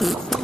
Mm-hmm.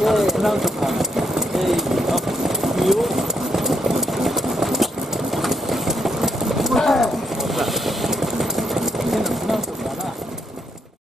네, 그냥 잠깐. 네, 어, 이요.